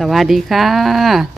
สวัสดีค่ะ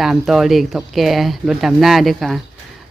ตามต่อเลขถกแกรถดำหน้าเด้วยค่ะ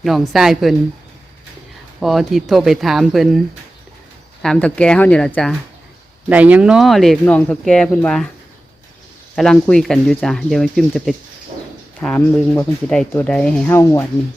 น้องชายเพิ่นพอที่โทรไปถามเพิ่นถามถกแกเฮาเนี่ยละจ้ะได้ยังน้อเลขน้องถกแกเพิ่นว่ากำลังคุยกันอยู่จ้ะเดี๋ยวไอ้พิมจะไปถามมึงว่าเพิ่นสิได้ตัวใดให้เฮางวดนี่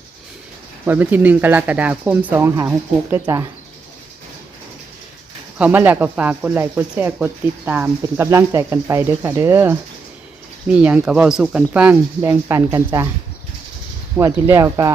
งวดวันที่หนึ่งกรกฎาคมสองหาหกหกเด้อจ้ะเขามาแล้วก็ฝากกดไลค์กดแชร์กดติดตามเป็นกำลังใจกันไปเด้อค่ะเด้อ มีหยังก็เว้าสู่กันฟังแบ่งปันกันจ้ะวันที่แล้วก็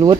รุด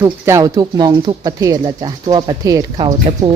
ทุกเจ้าทุกมองทุกประเทศละจ้ะทั่วประเทศเขาแต่ผู้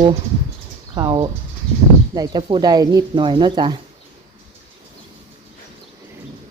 เขาได้แต่ผู้ใดนิดหน่อยเนาะจ้ะ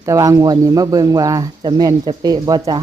แต่ว่างวดนี้มาเบิงว่าจะแม่นจะเป๊ะบ่จ้ะ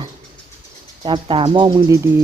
จับตามองมึงดี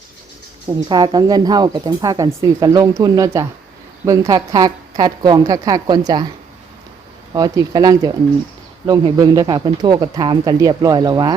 ๆคุ้มค่ากับเงินเฮาก็จังพากันซื้อกันลงทุนเนาะจ้ะเบิงคักคักคัดกองคักคักก่อนจ้ะ พอที่กำลังจะลงให้เบิ่งเด้อค่ะเพิ่นโทรก็ถามกันเรียบร้อยแล้ววะ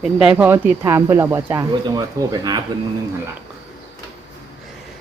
เป็นไดพอที่ถามเพิ่นและบ่จ้ะโอ้จังว่าโทรไปหาเพิ่นมื้อนึงหั่นล่ะ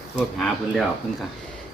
โทรไปหาเพิ่นแล้วเพิ่นก็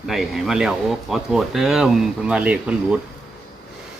ได้ให้มาแล้วโอ้ขอโทษเด้อมึงเพิ่นว่าเลขเพิ่นหลุด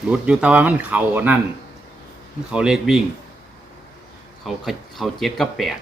หลุดอยู่แต่ว่ามันเข้านั่นมันเข้าเลขวิ่งเขาเขาเขาเจ็ดกับแปด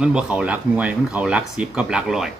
มันบ่เข้าหลักหน่วย มันเข้าหลักสิบกับหลักร้อย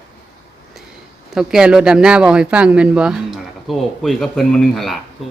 เท่าแก่รถดำหน้าบอกให้ฟังแม่นบ่อืมนั่นล่ะก็โทรคุยกับเพิ่นมื้อนึงหั่นล่ะโทร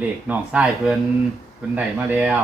เลขน้องชายเพิ่นเพิ่นได้มาแล้ว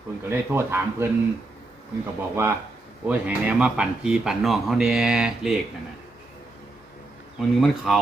เพิ่นก็เลยโทรถามเพิ่นเพิ่นก็บอกว่า โอ้ยให้แหนมาปั่นพี่ปั่นน้องเฮาแหน่เลขนั่นน่ะวันนึงมันเขา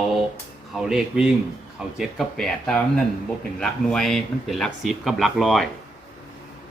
เขาเลขวิ่ง เขาเจ็ดกับแปดแต่ว่ามันนั่นบ่เป็นหลักหน่วย มันเป็นหลักสิบกับหลักร้อย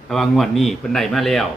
แต่ว่างวดนี้เพิ่นได้มาแล้ว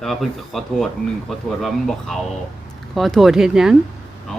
แต่ว่าเพิ่นก็ขอโทษมื้อนึงขอโทษว่ามันบ่เขาขอโทษเฮ็ดหยังเอา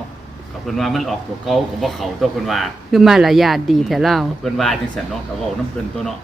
กับเพิ่นว่ามันออกตัวเก่าก็บ่เขาตัวเพิ่นว่าคือมาละญาติดีแท้เล่าเพิ่นว่าจังซั่นเนาะก็เว้านํเพิ่นตัวเนาะ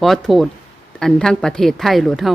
ขอโทษอันทั้งประเทศไทยโลดเฮา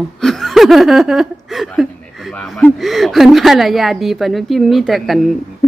ว่าจังไดเพิ่นว่ามันก็เพิ่นมาละญาติดีปานนั้นพี่มีแต่กัน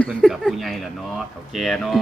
เพิ่นกับผู้ใหญ่ล่ะเนาะเฒ่าแก่เนาะ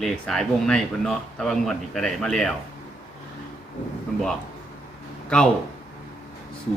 เลขสายวงในเพิ่นเนาะแต่ว่างวดนี้ก็ได้มาแล้วเพิ่นบอก 902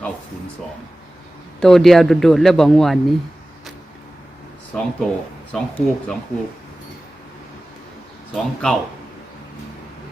902โตเดียวโดดๆแล้วบ่งวนนี้สองโตสองคู่สองคู่สองเก้า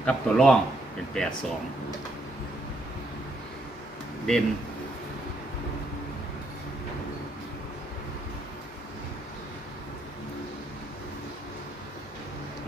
กับตัวร่องเป็นแปดสองเด่น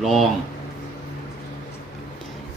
ลอง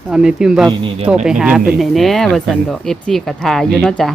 ตอนแม่พิมพ์ว่านี่นี่เดี๋ยวโทรไปหาแม่พิเพิ่นมพ์นี่ให้แหน่ให้ว่าซั่นเพิ่นดอก FC ก็ทาอยู่นี่เนาะจ้ะ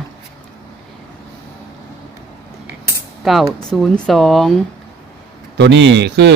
902ตัวนี้คือ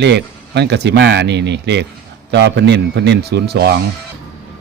เลขมันกสิมานี่นี่เลขจอเพนเนินเพนเนินศูนย์สอง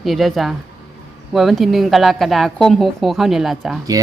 นี่เด้อจ้ะว่าวันที่หนึ่งกรกฎาคม66เฮานี่ล่ะจ้ะแก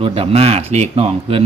รถดำหน้าเลขน้องเพิ่น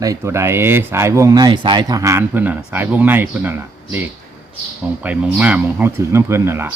ได้ตัวใดสายวงในสายทหารเพิ่นน่ะ สายวงในเพิ่นน่ะล่ะเลข มองไปมองมามองเฮาถึงน้ำเพิ่นน่ะล่ะ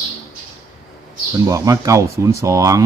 เพิ่นบอกว่าเก้าศูนย์สอง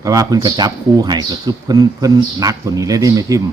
แต่ว่าเพิ่นกระจับคู่ให้ก็คือเพิ่นเพิ่นนักตัวนี้เลยได้ไหมพิมพ์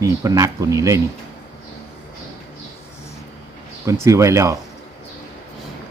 นี่เพิ่นนักตัวนี้เลยนี่เพิ่นซื้อไว้แล้ว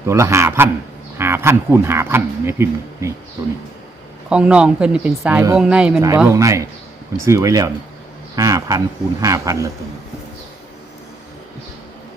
ตัวละหาพันหาพันคูณหาพันไหมพิมพ์นี่ตัวนี้ ของน้องเพิ่นนี่เป็นสายวงในแม่นสาบ่ยวงในคนซื้อไว้แล้วนี่ห้าพันคูณห้าพันละตัว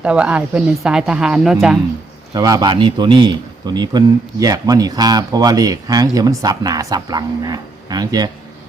แต่ว่าอายเพิ่นเป็นสายทหารเนาะจ้ะ อืมแต่ว่าบาทนี้ตัวนี้ตัวนี้เพิ่นแยกมานี่ค่าเพราะว่าเลขหางเทียมันสับหนาสับหลังนะหางเทีย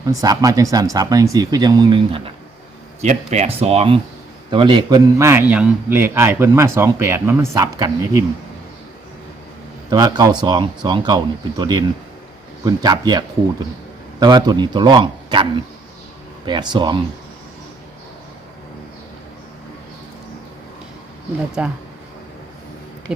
มันสับมาจังสันสับมาจังสี่คือจังมึงหนึงหันเจ็ดแปดสองแต่ว่าเลขเพิ่นมาอหย่างเลขอ้ายเพิ่นมาสองแปดมันมันสับกันนี่พิมพ์ แต่ว่าเก้าสองสองเก้านี่เป็นตัวเด่นเพิ่นจับแยกคู่ตัวนี้แต่ว่าตัวนี้ตัวร่องกันแปดสอง นี่ล่ะจ้ะ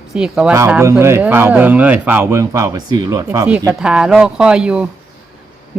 FC ก็ว่าเฝ้าถามเบิ่งเพิ่นเลยเด้อ เฝ้าเบิ่งเลยเฝ้าเบิ่งเฝ้าไปซื้อรถเฝ้า FC ไปก็ทารอคอยอยู่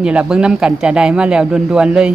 นี่ล่ะเบิ่งนํกันจะได้มาแล้วด่วนๆเลย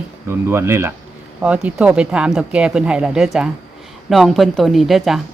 ด่วนๆเลยล่ะเพอที่โทรไปถามเฒ่าแก่เพิ่นให้ล่ะเด้อจ้ะน้องเพิ่นตัวนี้เด้อจ้ะ902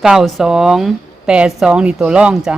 92 82นี่ตัวรองจ้ะ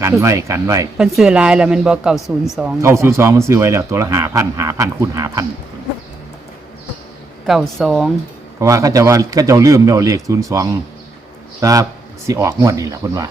กันไว้กันไว้เพิ่นซื้อหลายแล้วแมันบ่902เก้าศูนย์สองมันซื้อไว้แล้วตัวละหาพันหาพันคูณหาพัน 92เพราะว่าเขาจะว่าเขาจะลืมเดี๋ยวเลขศูนย์สองถ้าสิออกงวดนี่แหละเพิ่นว่า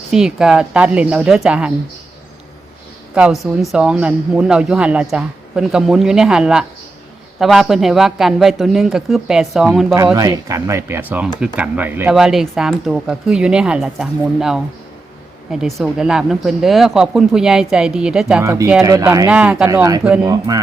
FC ก็ตัดเลนเอาเด้อจ้ะหัน902นั่นหมุนเอาอยู่หันละจ้ะเพิ่นก็หมุนอยู่ในหันละแต่ว่าเพิ่นให้ว่ากันไว้ตัวหนึงก็คือ82มันบ่พอกันไว้ทิศกันไว้แปดสองคือกันไว้เลย แต่ว่าเลขสามตัวก็คืออยู่ในหันละจ้ะหมุนเอาให้ได้โชคได้ลาบน้ำเพิ่นเด้อขอบคุณผู้ใหญ่ใจดีเด้อจ้ะเฒ่าแก่รถดำหน้า กระนองเพิ่นบอกมา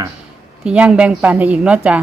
ที่ย่างแบ่งปันให้อีกเนาะจ้ะ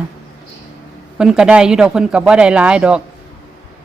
เพิ่นก็ได้อยู่ดอกเพิ่นก็บ่ได้หลายดอก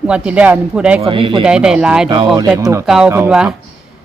งวันที่แล้วนี่ผู้ใดก็มีผู้ใดได้หลายดอกออกแต่ตัวเก่าเพิ่นว่า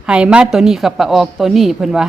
ให้มาตัวนี้ก็ไปออกตัวนี้เพิ่นว่า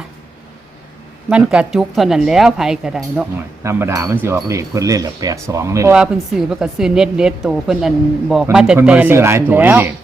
มันกระจุกเท่านั้นแล้วไผก็ได้เนาะโอ้ยธรรมดามันสิออกเลขเพิ่นเล่นแบบแปดสองเลยเพราะว่าเพิ่นซื้อเพิ่นก็ซื้อเน็ตเน็ตโตเพิ่นอันบอกเพิ่นมาแต่เพิ่นแต่บ่ได้แรซื้อหลายกตัวแล้วเลข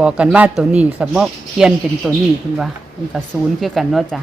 บอกกันมาตัวนี้ครับว่าเปลี่ยนเป็นตัวนี้เพิ่นว่ามันก็ศูนย์คือกันเนาะจ้ะ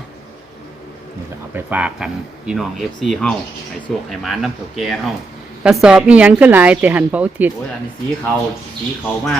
นี่ก็เอาไปฝากกันพี่น้อง FC เฮาให้โชคให้หมานน้ำเถาแก่เฮากระสอบอีหยังคือหลายแต่หันพระอุทิศโอ้ยอันนี้สีเขาสีเขามา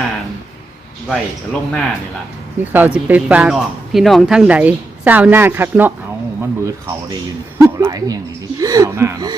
ไว้กระลงหน้านี่ล่ะที่เขาสิไปฝากพี่น้องพี่น้องทั้งใดเศร้าวหน้าคักเนาะเอามันเบิดเขาได้อยินเขาหลายเฮียงนี่ดิเอาหน้าเนาะ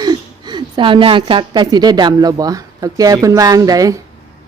เศร้าวหน้าคักก็สิได้ดำแล้วบ่เฒ่าแก่เพิ่นวางใด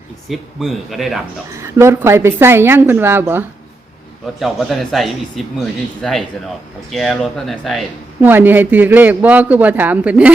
อีกสิบมือก็ได้ดำดอก รถข่อยไปใส่ยังเพิ่นว่าบ่ รถเจ้าก็ต้องได้ใส่อยู่อีกสิบมือที่สิใส่ซะเนาะเขาแกรถต้องได้ใส่งวดนี้ให้ถือเลขบ่คือบ่ถามเพิ่นแน่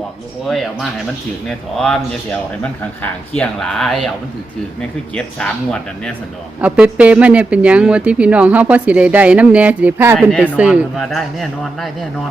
บอกอยู่โอ้ยเอามาให้มันถึกแน่ถอนอย่าเสียวให้มันขางๆเคียงหลายเอามันถึกๆแม่คือเกียรสามงวดอันเนี้ยสนอกเอาเป๊ะๆมาเนี่ยเป็นหยังว่าที่พี่น้องเฮาพอสิได้ได้นำแน่สิได้พาเพิ่นไปซื้อได้แน่นอนเพิ่นว่าได้แน่นอนได้แน่นอน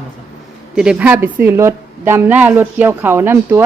สิได้พาไปซื้อรถดำหน้ารถเกี่ยวเขาวนํตัว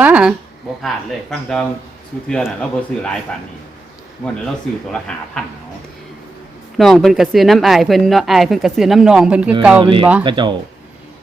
บ่พลาดเลยฟังเจ้าสูเทือน่ะเราบ่ซื้อหลายปานนี้งวดนั้นเราซื้อตัวละ5,000เอา น้องเพิ่นก็ซื้อน้ำอายเพิ่นเนาะอายเพิ่นก็ซื้อน้ำน้องเพิ่นคือเก่าแม่นบ่ก็เจ้า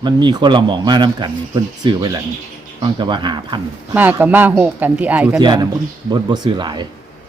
มันมีคนเรามองมานํกันนี่เพิ่นซื้อไว้แล้วนี่ฟังแต่ว่า5,000มากับมาโหกกันที่อายสูกันเทือน้องน่ะบ่บ่บ่ซื้อหลาย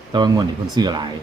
แต่ว่างวดนี้เพิ่นซื้อหลาย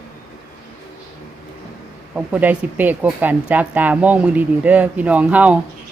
ของผู้ใดสิเปะกว่ากันจับตามองมือดีๆเด้อพี่น้องเฮา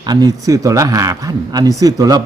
อันนี้ซื้อตัวละ5,000อันนี้ซื้อตัวละ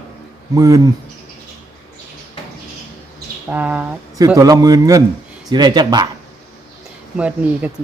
หมื่นปลาซื้อตัวละหมื่นเงินสิได้จักบาทเมื่อนี้ก็สิ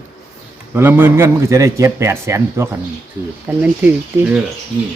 ตัวละหมื่นเงินมันก็จะได้เจ็ดแปดแสนตัวคันถือกันมันถือติเออนี่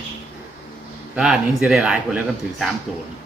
ถ้าอันนี้จะได้หลายคนแล้วก็ถือสามตัวนี่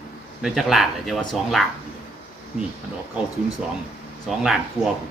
ได้จักล้านเลยจะว่าสองล้านนี่มันออกเข้าศูนย์สองสองล้านครัวผม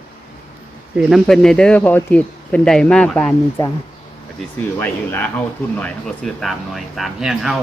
ซื้อน้ำเพิ่นในเด้อพออาทิตย์เพิ่นได้มากปานนี้จ้ะก็สิซื้อไว้อยู่ล้วเฮาทุนหน่อยเฮาก็ซื้อตามหน่อย ตามแห้งเฮา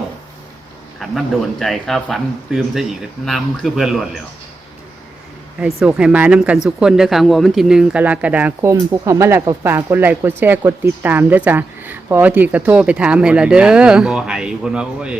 ขันมันโดนใจค่าฝันตืมซะอีกก็นำคือเพื่อนหล่นแล้ว ให้โศกให้มานํกันทุกคนเด้อค่ะหัววันที่หนึ่งกรกฎาคมผู้เขามาล้วก็ฝากกดไลค์กดแชร์กดติดตามเด้อจ้ะพอทิตย์ก็โทรไปถามให้ละเด้อคนบ่ให้คนว่าโอ้ย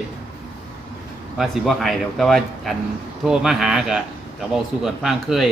ว่าสิบ่ให้แล้วแต่ว่าอันโทรมาหาก็ก็เว้าสู่กันฟังเคย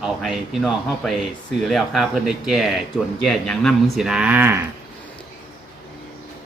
เอาให้พี่น้องเข้าไปซื้อแล้วค่าเพิ่นได้แก้จนแก้ยังนำมึงสินะ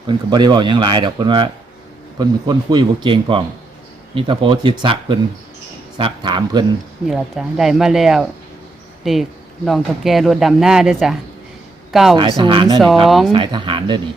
เพิ่นก็บ่ได้เว้าหยังหลายดอกเพิ่นว่าเพิ่นเป็นคนคุยบ่เก่งพร้อมมีแต่พอทิศักเพิ่น ซักถามเพิ่นนี่ล่ะจ้ะได้มาแล้วเด็กน้องเฒ่าแก่รถดำหน้าเด้อจ้ะสายทหารเด้อนี่ครับ902สายทหารเด้อนี่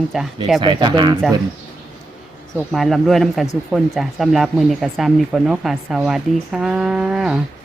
9282จ้ะเลขแคปสาไว้ยทตะเบิหางรจ้ะเพิ่น สุขหมานลำด้วยน้ำกันสุขคนจ้ะสำหรับมือนี้ก็ซ้ำนี่ก่อนเนาะค่ะ สวัสดีค่ะ